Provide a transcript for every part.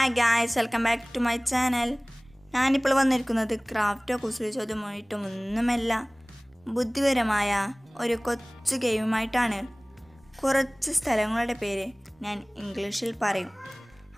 Hi guys welcome back to my channel ഞാനിപ്പോൾ വന്നിരിക്കുന്നത് ക്രാഫ്റ്റോ കുസൃതി ചോദ്യമായിട്ടും ഒന്നുമല്ല. ബുദ്ധിപരമായ ഒരു കൊച്ചു ഗെയിമുമായിട്ടാണ്. കുറച്ച് സ്ഥലങ്ങളുടെ പേര് ഞാൻ ഇംഗ്ലീഷിൽ പറയും.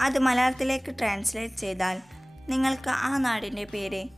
അത് മലയാളത്തിലേക്ക് ട്രാൻസ്ലേറ്റ് ചെയ്താൽ നിങ്ങൾക്ക് ആ നാടിന്റെ പേര്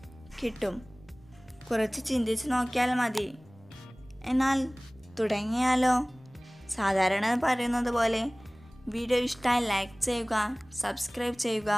കിട്ടും. കുറച്ച് ചിന്തിച്ച് നോക്കിയാൽ മതി. എന്നാൽ തുടങ്ങിയാലോ? സാധാരണ പറയുന്നത് പോലെ വീഡിയോ ഇഷ്ടമായി ലൈക്ക് ചെയ്യുക സബ്സ്ക്രൈബ് ചെയ്യുക.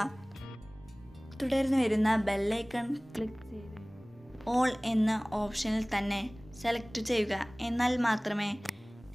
തുടർന്ന് വരുന്ന ബെല്ലൈക്കൺ ക്ലിക്ക് ചെയ്ത് ഓൾ എന്ന ഓപ്ഷനിൽ തന്നെ സെലക്ട് ചെയ്യുക. എന്നാൽ മാത്രമേ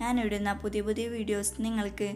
ഞാൻ ഇടുന്ന പുതിയ പുതിയ വീഡിയോസ് നിങ്ങൾക്ക്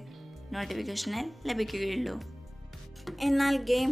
നോട്ടിഫിക്കേഷനിൽ ലഭിക്കുകയുള്ളൂ. എന്നാൽ ഗെയിം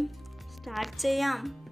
സ്റ്റാർട്ട് ചെയ്യാം.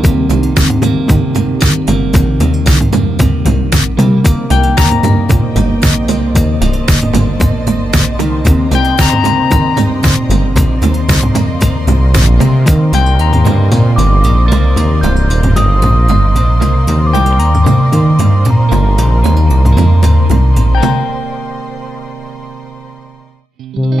Mm-hmm.